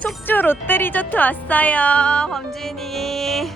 속초 롯데리조트 왔어요. 범준이.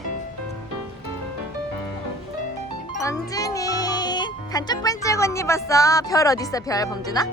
범준이. 반짝반짝 옷 입었어. 별 어딨어, 별, 범준아?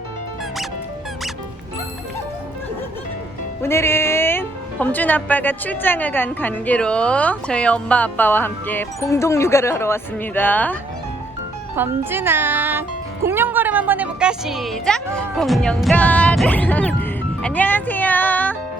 오늘은 범준 아빠가 출장을 간 관계로 저희 엄마 아빠와 함께 공동 육아를 하러 왔습니다. 범준아, 공룡 걸음 한번 해볼까? 시작! 공룡 걸음. 안녕하세요.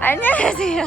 안녕하세요.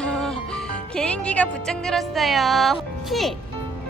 개인기가 부쩍 늘었어요. T.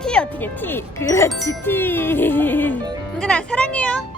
T 어떻게 T? 그렇지 T. 범준아 사랑해요.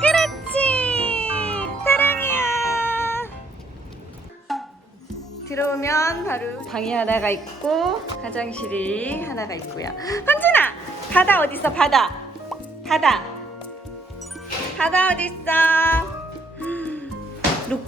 그렇지. 사랑해요. 들어오면 바로 방이 하나가 있고 화장실이 하나가 있고요. 현진아, 바다 어디 있어? 바다, 바다, 바다 어디 있어?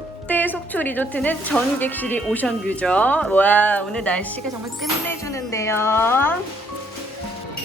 롯데 속초 리조트는 전 객실이 오션뷰죠. 와, 오늘 날씨가 정말 끝내주는데요.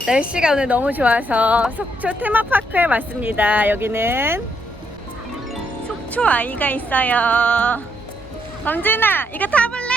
날씨가 오늘 너무 좋아서 속초 테마파크에 왔습니다. 여기는 속초 아이가 있어요. 범준아 이거 타볼래?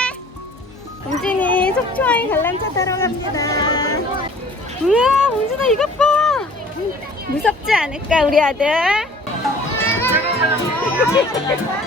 범준이 속초 아이 관람차 타러 갑니다 우와 범준아 이것 봐 무섭지 않을까 우리 아들?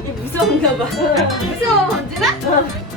이 무서운가 봐 무서워 범준아?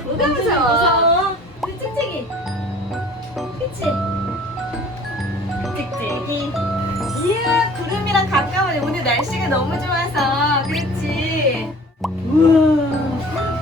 뭐가 무서워? 무서워 우리 찡찡이 그치? 찍찍이 이야 구름이랑 가까워요 오늘 날씨가 너무 좋아서 그렇지 우와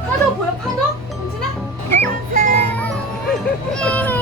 파도 보여 파도? 은진아? 거기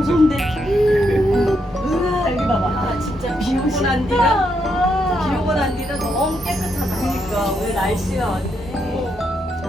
무서운데? 으아 여기 봐봐. 아 진짜 비 오고 난 뒤가 비 오고 난 뒤가 너무 깨끗하다. 그러니까 오늘 날씨가 완전히.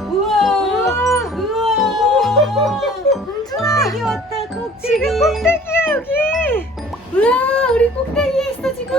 우와 우와. 여기 왔다 꼭대기. 지금 꼭대기야 여기 우와 우리 꼭대기에 있어 지금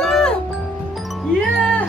이야.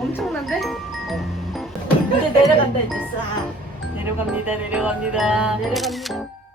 엄청난데? 이제 내려간다 이제 싹. 내려갑니다 내려갑니다 내려갑니다.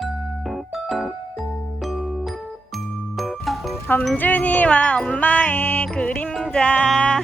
범준이와 엄마의 그림자.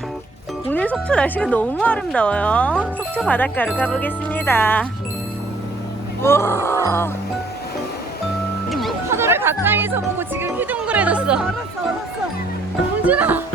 오늘 속초 날씨가 너무 아름다워요. 속초 바닷가로 가보겠습니다. 와. 파도를 가까이서 보고 지금 휘둥그레졌어. 알았어 알았어. 범준아.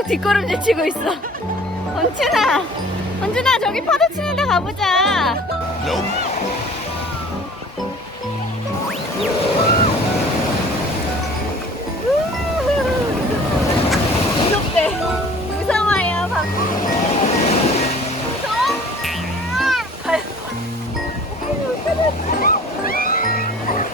계속 뒷걸음질 치고 있어. 원춘아, 원춘아 저기 파도 치는 데 가보자.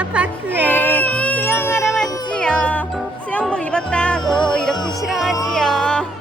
워터파크에 수영하러 왔지요. 수영복 입었다 하고 이렇게 싫어하지요.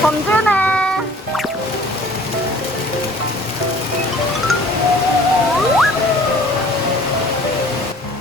범준아.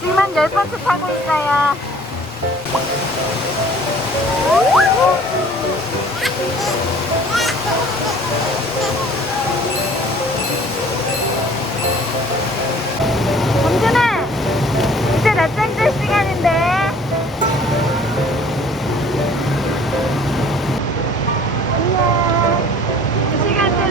지금 한 10번째 타고 있어요.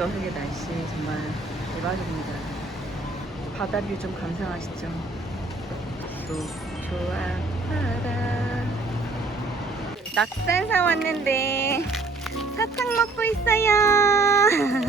여행의 날씨 정말 대박입니다. 바다 뷰 좀 감상하시죠. 속초 앞바다. 낙산 사 왔는데 사탕 먹고 있어요.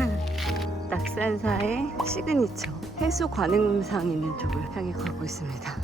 낙산사의 시그니처 해수 관음상 있는 쪽을 향해 가고 있습니다.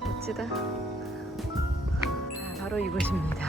멋지다. 아, 바로 이곳입니다.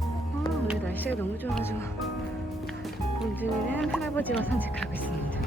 아, 오늘 날씨가 너무 좋아가지고 본준이는 할아버지와 산책하고 있습니다.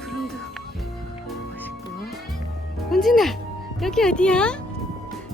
구름도 멋있고. 본준아, 여기 어디야?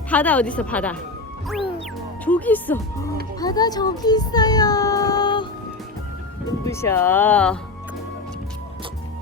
바다 어디 있어? 바다. 저기 있어. 바다 저기 있어요. 눈부셔.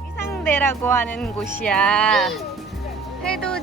희상대라고 하는 곳이야.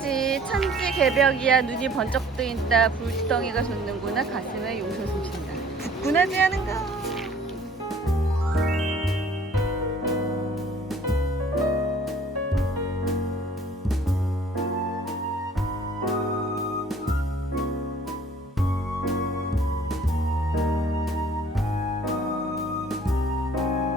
해돋이 천지 개벽이야 눈이 번쩍 뜨인다. 불덩이가 솟는구나. 가슴에 용서 숨쉰다. 붓구나지 하는가